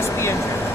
must be injured.